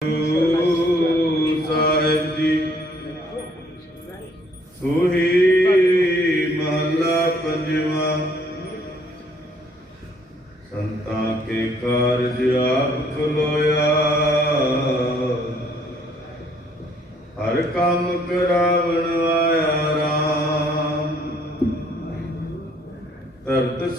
ਗੁਰੂ ਸਾਹਿਬ ਜੀ ਸੋਹੀ ਮਹੱਲਾ ਪੰਜਵਾਂ ਸੰਤਾਂ ਕੇ ਕਾਰਜ ਆਪ ਖਲੋਇਆ ਹਰ ਕੰਮ ਕਰਾਵਣ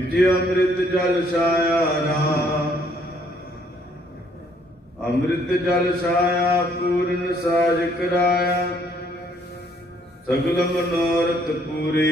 ਵਿੱਚ ਅੰਮ੍ਰਿਤ ਜਲ ਛਾਇਆ ਰਾਮ ਅੰਮ੍ਰਿਤ ਜਲ ਛਾਇਆ, ਪੂਰਨ ਸਾਜ ਕਰਾਇਆ। ਸਗਲ ਮਨੋਰਥ ਪੂਰੇ।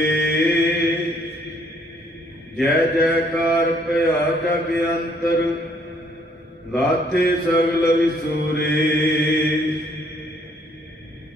ਜੈ ਜੈਕਾਰ ਭਇਆ ਜਗ ਅੰਤਰ, ਲਾਥੇ ਸਗਲ ਵਿਸੂਰੇ।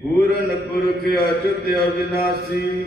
ਪੂਰਨ ਪੁਰਖ ਅਚੁੱਤ ਅਵਿਨਾਸੀ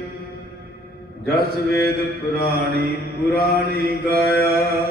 ਜਸ ਵੇਦ ਪੁਰਾਣੀ ਪੁਰਾਣੀ ਗਾਇਆ।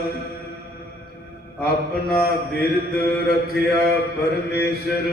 ਆਪਣਾ ਬਿਰਦ ਰਖਿਆ ਪਰਮੇਸ਼ਰ,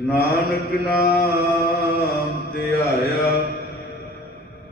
ਨਾਨਕ ਨਾਮ ਤੇ ਆਇਆ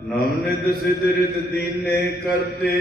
ਨਵਨਿਤ ਸਿਦਰਿਤ ਦੀਨੇ ਕਰਤੇ,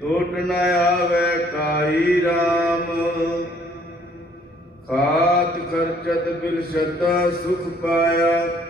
ਟੋਟ ਨ ਆਵੇ ਕਾਈ RAM ਖਾਤ ਖਰਚਤ ਬਿਲ ਸ਼ਰਦਾ ਸੁਖ ਪਾਇਆ।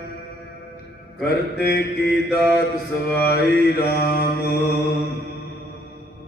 ਕਰਤੇ ਕੀ ਦਾਤ ਸਵਾਈ RAM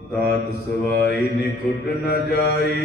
ਦਾਤ ਸਵਾਈ ਨਿਕਟ ਨ ਜਾਈ।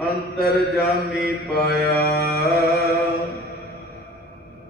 ਅੰਤਰ ਜਾਮੀ ਪਾਇਆ।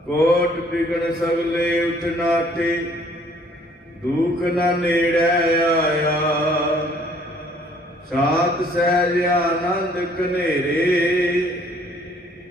ਕੋਟ ਬਿਗਣ ਸਗਲੇ ਉਠ ਨਾਟੇ ਦੁਖ ਨਾ ਨੇੜੇ ਆਇਆ। ਸਾਤ ਸਹਿਜ ਆਨੰਦ ਕਨੇਰੇ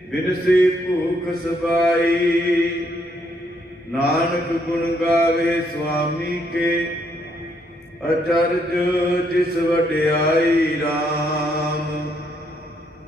ਬਿਨਸੀ ਭੂਖ ਸਬਾਈ। ਨਾਨਕ ਗੁਣ ਗਾਵੇ ਸੁਆਮੀ ਕੇ ਅਚਰਜ ਜਿਸ ਵਡਿਆਈ RAM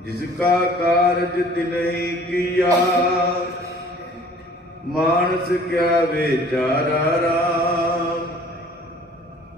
ਜਿਸ ਕਾ ਕਾਰਜ ਤਿਨਹੀ ਕੀਆ, ਮਾਨਸ ਕਿਆ ਵਿਚਾਰਾ RAM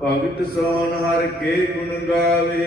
ਭਗਤ ਸੋਨ ਹਰ ਕੇ ਗੁਣ ਗਾਵੇ,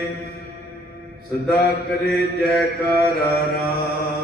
ਸਦਾ ਕਰੇ ਜੈਕਾਰਾ RAM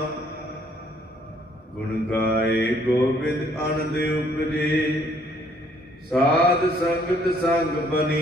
ਗੁਣ ਗਾਏ ਗੋਬਿੰਦ ਆਨੰਦ ਉਪਜੇ। ਸਾਧ ਸੰਗਤ ਸੰਗ ਬਣੀ।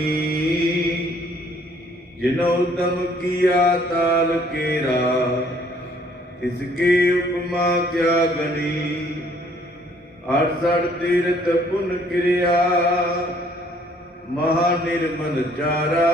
ਜਿਨੋ ਉਦਮ ਕੀਆ ਤਾਲ ਕੇਰਾ ਇਸ ਕੀ ਉਪਮਾ ਕਿਆ ਗਨੀ ਅਰਸੜ ਤੀਰਥ ਪੁਨ ਕਿਰਿਆ, ਮਹਾ ਨਿਰਮਲ ਚਾਰਾ।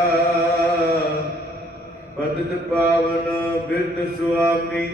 ਪਤਿਤ ਪਾਵਨ ਬਿਰਧ ਸੁਆਮੀ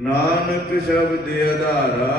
ਨਾਨਕ ਸ਼ਬਦ ਅਧਾਰਾ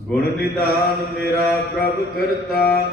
ਗੁਣ ਨਿਦਾਨ ਮੇਰਾ ਪ੍ਰਭ ਕਰਤਾ,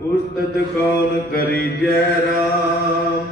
ਉਸਤਤ ਕੌਣ ਕਰੀ ਜੈ ਰਾਮ।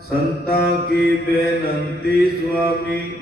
ਸੰਤਾਂ ਕੀ ਬੇਨੰਤੀ ਸੁਆਮੀ,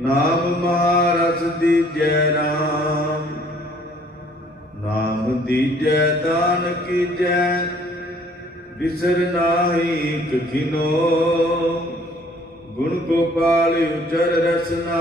ਨਾਮ ਮਹਾਰਸ ਦੀ ਜੈ ਰਾਮ। ਨਾਮ ਦੀਜੈ, ਦਾਨ ਕੀਜੈ, ਬਿਸਰ ਨਾਹੀ ਕਖਿਨੋ ਗੁਣ ਗੋਪਾਲ ਉਚਰ ਰਸਨਾ,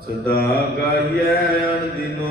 ਸਦਾ ਗਾਇਐ ਅਨਦਿਨੋ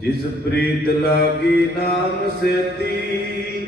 ਜਿਸ ਪ੍ਰੀਤ ਲਾਗੀ ਨਾਮ ਸੇਤੀ,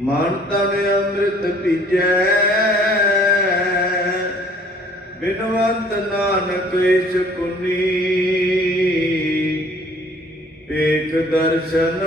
ਮਨ ਤਨ ਅੰਮ੍ਰਿਤ ਪੀਜੈ ਬਿਨਵੰਤ ਨਾਨਕ ਇਸ ਕੁਨੀ, ਏਕ ਦਰਸ਼ਨ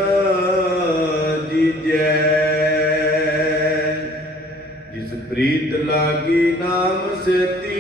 ਪ੍ਰੀਤ ਲਾਗੀ ਨਾਮ ਸੇਤੀ।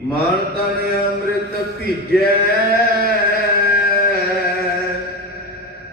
ਮਨ ਤਨ ਅੰਮ੍ਰਿਤ ਭੀਜੈ।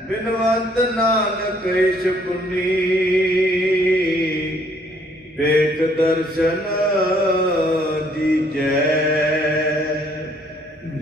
ਬਿਨਵੰਤ ਨਾਨਕ ਇਸ ਪੁਨੀ। ਵੇਖ ਦਰਸ਼ਨ ਦੀਜੈ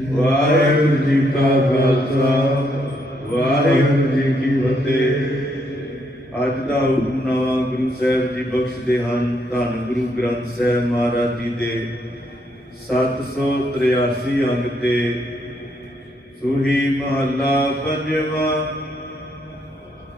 ਵਾਹਿਗੁਰੂ ਜੀ ਕਾ ਖਾਲਸਾ, ਵਾਹਿਗੁਰੂ ਜੀ ਕੀ ਫਤਿਹ। ਅੱਜ ਦਾ ਹੁਕਮਨਾਮਾ ਸਾਹਿਬ ਜੀ ਬਖਸ਼ਦੇ ਹਨ, ਧੰਨ ਗੁਰੂ ਗ੍ਰੰਥ ਸਾਹਿਬ ਮਹਾਰਾਜ ਜੀ ਦੇ 783 ਅੰਗ ਤੇ। ਸੁਹੀ ਮਹੱਲਾ ਪੰਜਵਾਂ,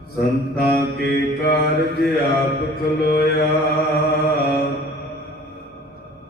ਸੰਤਾਂ ਕੇ ਕਾਰਜ ਆਪ ਖਲੋਇਆ।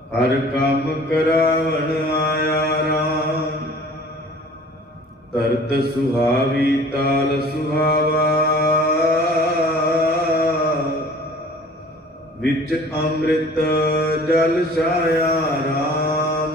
ਹਰ ਕੰਮ ਕਰਾਵਣ ਆਇਆ ਰਾਮ। ਤਰਤ ਸੁਹਾਵੀ ਤਾਲ ਸੁਹਾਵਾ। ਵਿੱਚ ਅੰਮ੍ਰਿਤ ਜਲ ਛਾਇਆ ਰਾਮ।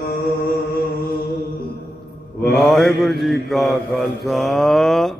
ਵਾਹਿਗੁਰੂ ਜੀ ਕਾ ਖਾਲਸਾ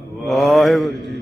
ਵਾਹਿਗੁਰੂ ਜੀ